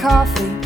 coffee,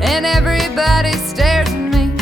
and everybody stares at me,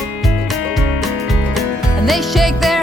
and they shake their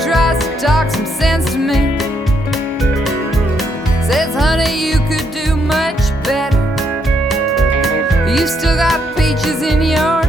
tries to talk some sense to me. Says, honey, you could do much better. You still got peaches in your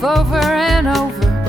life over and over.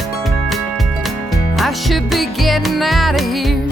I should be getting out of here.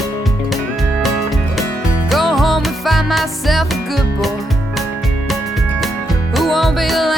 Go home and find myself a good boy who won't be lying.